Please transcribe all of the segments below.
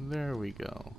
There we go.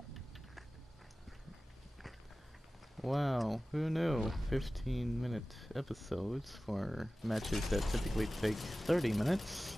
Wow, who knew? 15 minute episodes for matches that typically take 30 minutes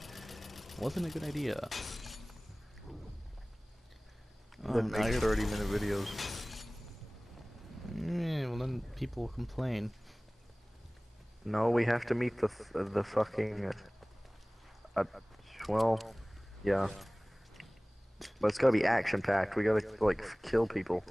wasn't a good idea. Then now make 30 minute videos. Yeah, well then people will complain. No, we have to meet the the fucking. Uh, well, yeah. But it's gotta be action packed. We gotta like kill people.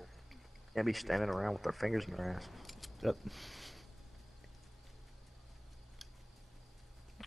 Can't be standing around with our fingers in our ass. Yep.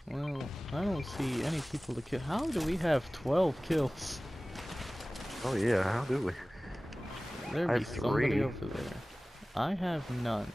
Well, I don't see any people to kill. How do we have 12 kills? Oh yeah, how do we? There be somebody three. over there. I have none.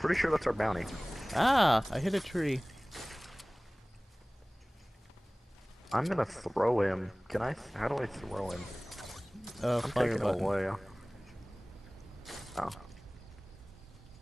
Pretty sure that's our bounty. Ah, I hit a tree. I'm gonna throw him. Can I? How do I throw him? Uh, I'm fire taking button. away. Oh.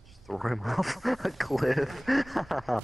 Just throw him off a cliff.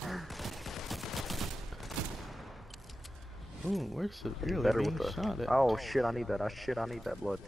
Ooh, we're severely Better being with the. shot at. Oh shit! I need that. I shit. I need that blood.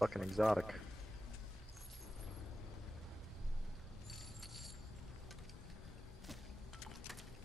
Fucking exotic.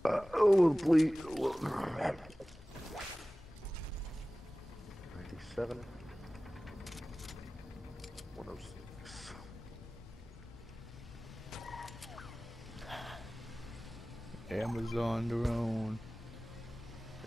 Uh, oh, please. Ninety-seven. One oh six. Amazon drone.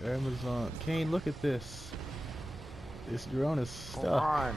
Amazon. Kane, look at this. This drone is stuck. on.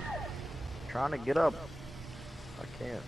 Trying to get up. I can't.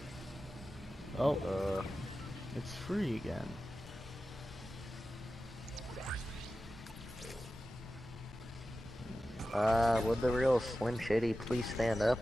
Oh, Uh. it's free again. Uh, would the real Slim Shady please stand up?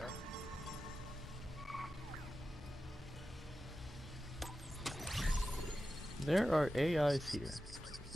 There are AIs here.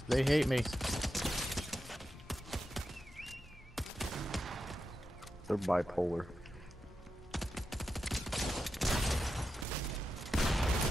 They hate me. They're bipolar.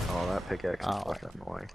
Oh, that pickaxe is Ow. fucking annoying.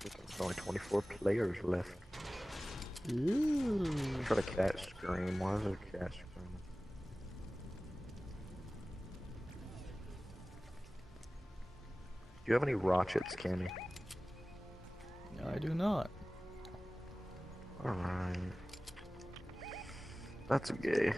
There's only 24 players left. Ooh. Try to cat scream. Why is there a cat scream? Do you have any rockets, Cammy? No, I do not. Alright. That's gay.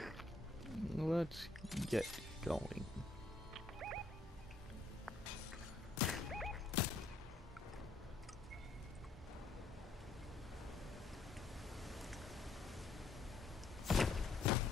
Let's get going.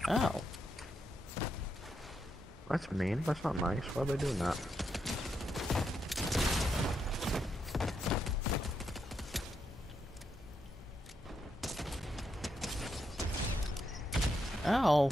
Ow. That's mean. That's not nice. Why are they doing that? Ow.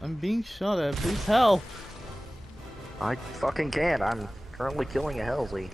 I'm being shot at. Please help. I fucking can't. I'm currently killing a Hellsy.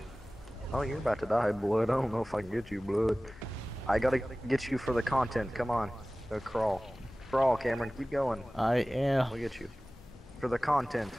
Oh, you're about to die, Blood. I don't know if I can get you, Blood. I gotta get you for the content. Come on. Go crawl. Crawl, Cameron. Keep going. I am. We'll get you. For the content.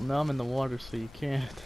Now I'm in the water, so you can't.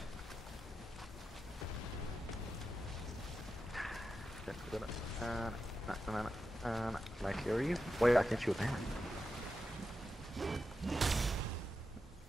Can I carry you? Wait, I can shoot that.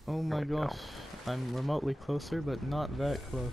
Oh my go. gosh. I'm remotely closer, but not that close.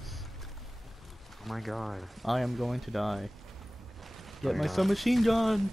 Oh my god. I am going to die. Oh Get my my submachine gun!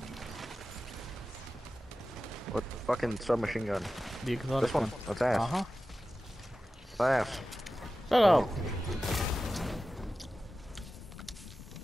What fucking submachine gun? The exotic This one. That's ass. Uh-huh. That's ass. Shut up!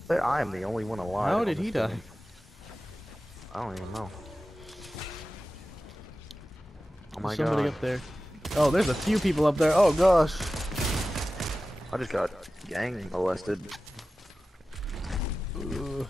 I am the only one alive. How on did he die? I don't even know. Oh my There's somebody god. up there. Oh, there's a few people up there. Oh gosh. I just got gang molested. Ugh.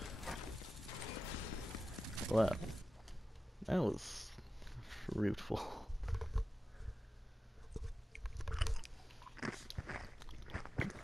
Wow. That was fruitful.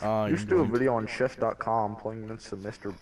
Ah, used to do a video on chef.com playing against the Mr.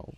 Oh.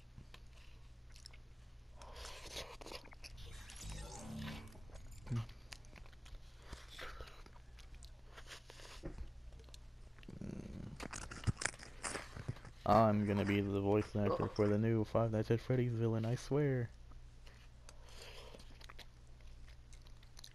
I'm gonna be the voice actor for the new Five Nights at Freddy's villain, I swear.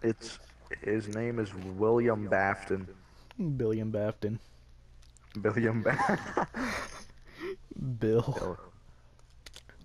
It's his name is William Bafton. Billiam Bafton. William Bafton. Bill.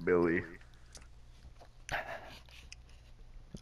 Billy.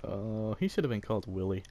Uh, he should have been called Willie.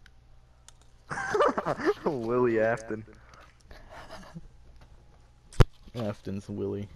Willie Afton. Afton's Willie.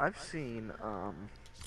I've seen um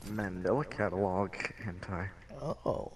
Mandela catalog hentai. Oh.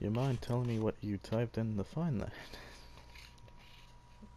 You mind telling me what you typed in to find that?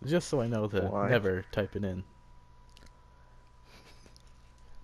Just so I know to Why? never type it in.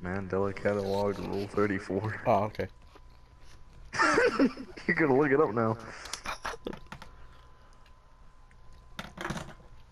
Mandela catalog rule 34. Oh, okay. You're gonna look it up now.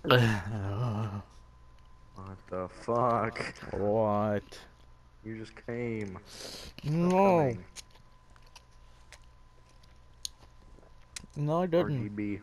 What the fuck? what? You just came. No. No, I didn't. RGB.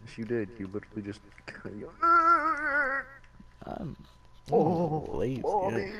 Yes, you did. You literally just. I'm Oh, lazy. Oh, Bobby.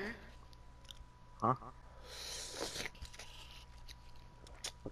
Huh?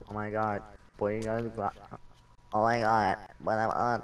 Oh my god. Boy, you guys got. Oh my god. But I'm on.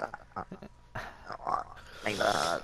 Oh my god.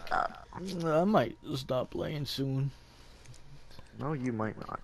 I might stop playing soon. No, you might not.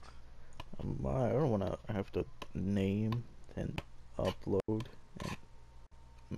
Um, I don't want to have to name and upload and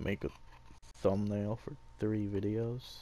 make a thumbnail for three videos.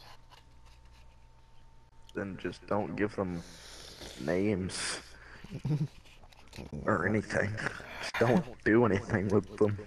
Then just don't give them names or anything. Just don't do anything with them.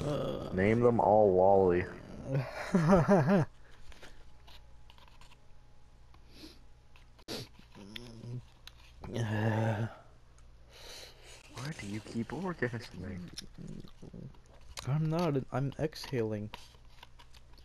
Uh, Name them all Wally. uh, Why do you keep orgasming? I'm not. I'm exhaling.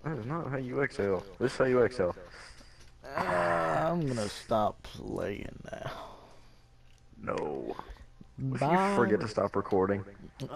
That is not how you exhale. This is how you exhale. Uh, I'm gonna stop playing now. No. If Bye. you forget to stop recording.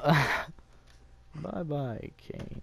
Bye bye, Kane.